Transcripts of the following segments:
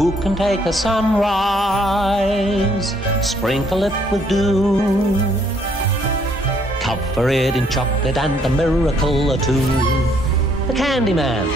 Who can take a sunrise, sprinkle it with dew, cover it in chocolate and a miracle or two? The Candy Man.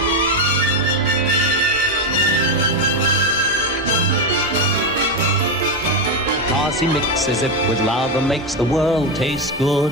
Cause he mixes it with love and makes the world taste good.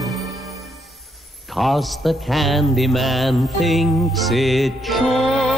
Cause the Candy Man thinks it should.